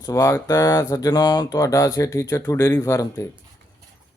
ਸਵਾਗਤ ਹੈ ਸੱਜਣੋ, ਤੁਹਾਡਾ ਸੇਠੀ ਚੱਠੂ ਡੇਰੀ ਫਾਰਮ ਤੇ।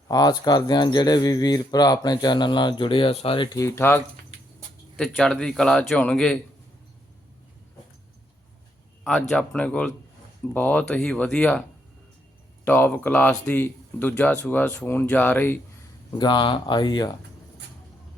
ਆਸ ਕਰਦੇ ਹਾਂ ਜਿਹੜੇ ਵੀ ਵੀਰ ਭਰਾ ਆਪਣੇ ਚੈਨਲ ਨਾਲ ਜੁੜੇ ਆ, ਸਾਰੇ ਠੀਕ ਠਾਕ ਤੇ ਚੜ੍ਹਦੀ ਕਲਾ ਚ ਹੋਣਗੇ। ਅੱਜ ਆਪਣੇ ਕੋਲ ਬਹੁਤ ਹੀ ਵਧੀਆ ਟੌਪ ਕਲਾਸ ਦੀ ਦੂਜਾ ਸੂਆ ਸੂਣ ਜਾ ਰਹੀ ਗਾਂ ਆਈ ਆ।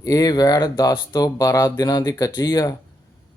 ਇਹ ਵੈੜ 10 ਤੋਂ 12 ਦਿਨਾਂ ਦੀ ਕੱਚੀ ਆ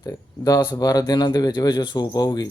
ਤੇ 10 12 ਦਿਨਾਂ ਦੇ ਵਿੱਚ ਵਿੱਚ ਸੂਪ ਆਊਗੀ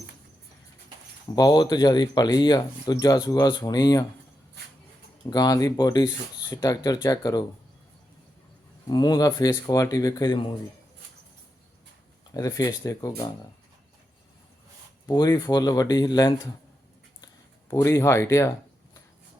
ਬਹੁਤ ਜ਼ਿਆਦਾ ਭਲੀ ਆ, ਦੂਜਾ ਸੂਆ ਸੁਣੀ ਆ। ਗਾਂ ਦੀ ਬੋਡੀ ਸਟਰਕਚਰ ਚੈੱਕ ਕਰੋ। ਮੂੰਹ ਦਾ ਫੇਸ ਕੁਆਲਿਟੀ ਵੇਖੋ ਇਹਦੇ ਮੂੰਹ ਦੀ। ਇਹਦੇ ਫੇਸ ਦੇਖੋ ਗਾਂ ਦਾ। ਪੂਰੀ ਫੁੱਲ ਵੱਡੀ ਲੈਂਥ ਪੂਰੀ ਹਾਈਟ ਆ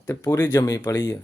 ਤੇ ਪੂਰੀ ਜਮੀ ਪਲੀ ਆ।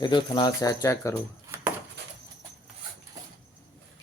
ਇਹਦੇ ਥਣਾ ਸਹਿ ਚੈੱਕ ਕਰੋ।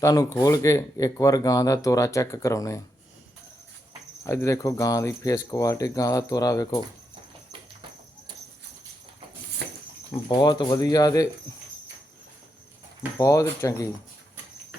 ਤੁਹਾਨੂੰ ਖੋਲ ਕੇ ਇੱਕ ਵਾਰ ਗਾਂ ਦਾ ਤੋਰਾ ਚੈੱਕ ਕਰਾਉਣੇ ਆ। ਅੱਜ ਦੇਖੋ ਗਾਂ ਦੀ ਫੇਸ ਕੁਆਲਿਟੀ ਗਾਂ ਦਾ ਤੋਰਾ ਵੇਖੋ। ਬਹੁਤ ਵਧੀਆ ਤੇ ਬਹੁਤ ਚੰਗੀ।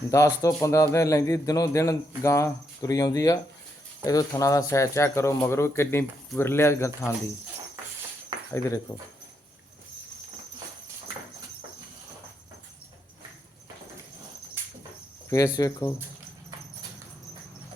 10 ਤੋਂ 15 ਦਿਨ ਲੈਂਦੀ, ਦਿਨੋਂ ਦਿਨ ਗਾਂ ਤੁਰੀ ਆਉਂਦੀ ਆ। ਇਹਦੇ ਥਣਾ ਦਾ ਸਹਿ ਚੈੱਕ ਕਰੋ, ਮਗਰੋਂ ਕਿੰਨੀ ਵਿਰਲਿਆ ਗੱਲ ਥਾਂ ਦੀ। ਇੱਧਰ ਦੇਖੋ। ਫੇਸ ਵੇਖੋ।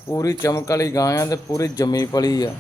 ਪੂਰੀ ਚਮਕ ਵਾਲੀ ਗਾਂ ਆ ਤੇ ਪੂਰੀ ਜੰਮੀ ਪਲੀ ਆ।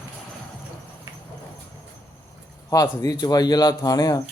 ਹੱਥ ਦੀ ਚਵਾਈ ਵਾਲਾ ਥਾਣੇ ਆ।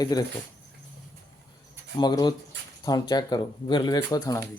ਇਧਰ ਦੇਖੋ। ਮਗਰੋਂ ਥਣ ਚੈੱਕ ਕਰੋ। ਵਿਰਲ ਵੇਖੋ ਥਣਾ ਦੀ।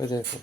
ਇਹ ਦੇਖੋ।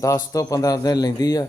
10 ਤੋਂ 15 ਦਿਨ ਲੈਂਦੀ ਆ।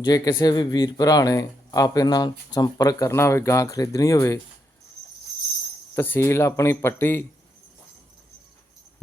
ਜੇ ਕਿਸੇ ਵੀ ਵੀਰ ਭਰਾ ਨੇ ਆਪ ਇਹਨਾਂ ਨਾਲ ਸੰਪਰਕ ਕਰਨਾ ਹੋਵੇ, ਗਾਂ ਖਰੀਦਣੀ ਹੋਵੇ ਤਹਿਸੀਲ ਆਪਣੀ ਪੱਟੀ,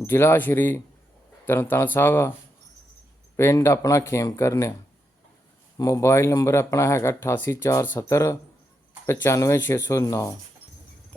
ਜ਼ਿਲ੍ਹਾ ਸ਼੍ਰੀ ਤਰਨਤਾਰਨ ਸਾਹਿਬ ਪਿੰਡ ਆਪਣਾ ਖੇਮਕਰਨ ਕਰਨਿਆ ਮੋਬਾਈਲ ਨੰਬਰ ਆਪਣਾ ਹੈਗਾ 88470 95609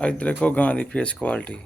ਇੱਧਰ ਦੇਖੋ ਗਾਂ ਦੀ ਫੇਸ ਕੁਆਲਿਟੀ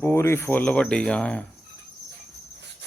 ਪੂਰੀ ਫੁੱਲ ਵੱਡੀ ਗਾਂ ਆ।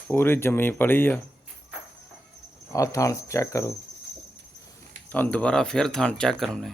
ਪੂਰੀ ਜੰਮੀ ਪਲੀ ਆ। ਆ ਥਣ ਚੈੱਕ ਕਰੋ। ਤੁਹਾਨੂੰ ਦੁਬਾਰਾ ਫਿਰ ਥਣ ਚੈੱਕ ਕਰਾਉਣੇ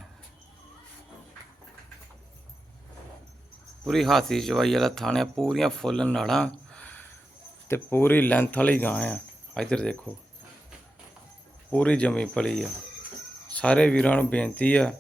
ਪੂਰੀ ਹਾਥੀ ਜਵਾਈ ਵਾਲਾ ਥਣ ਆ ਪੂਰੀਆਂ ਫੁੱਲ ਨਾੜਾਂ ਤੇ ਪੂਰੀ ਲੈਂਥ ਵਾਲੀ ਗਾਂ ਆ ਇੱਧਰ ਦੇਖੋ, ਪੂਰੀ ਜਮੀ ਪਲੀ ਆ। ਸਾਰੇ ਵੀਰਾਂ ਨੂੰ ਬੇਨਤੀ ਆ,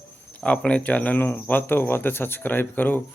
ਆਪਣੇ ਚੈਨਲ ਨੂੰ ਵੱਧ ਤੋਂ ਵੱਧ ਸਬਸਕ੍ਰਾਈਬ ਕਰੋ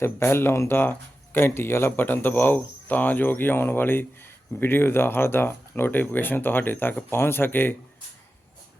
ਤੇ ਬੈਲ ਆਉਂਦਾ ਘੰਟੀ ਵਾਲਾ ਬਟਨ ਦਬਾਓ ਤਾਂ ਜੋ ਕਿ ਆਉਣ ਵਾਲੀ ਵੀਡੀਓ ਦਾ ਹਰ ਦਾ ਨੋਟੀਫਿਕੇਸ਼ਨ ਤੁਹਾਡੇ ਤੱਕ ਪਹੁੰਚ ਸਕੇ।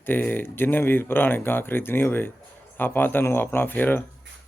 ਤੇ ਜਿੰਨੇ ਵੀਰ ਭਰਾ ਨੇ ਗਾਂ ਖਰੀਦਣੀ ਹੋਵੇ, ਆਪਾਂ ਤੁਹਾਨੂੰ ਆਪਣਾ ਫਿਰ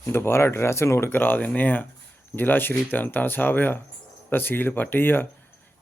ਦੁਬਾਰਾ ਐਡਰੈਸ ਨੋਟ ਕਰਾ ਦਿੰਨੇ ਆ ਜ਼ਿਲ੍ਹਾ ਸ਼੍ਰੀ ਤਰਨਤਾਰਨ ਸਾਹਿਬ ਆ, ਤਹਿਸੀਲ ਪੱਟੀ ਆ,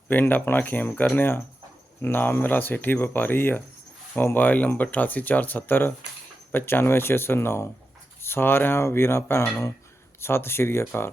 ਪਿੰਡ ਆਪਣਾ ਖੇਮ ਆ, ਨਾਮ ਮੇਰਾ ਸੇਠੀ ਵਪਾਰੀ ਆ, ਮੋਬਾਈਲ ਨੰਬਰ 88470 95609 ਸਾਰਿਆਂ ਵੀਰਾਂ ਭੈਣਾਂ ਨੂੰ ਸਤਿ ਸ਼੍ਰੀ ਅਕਾਲ।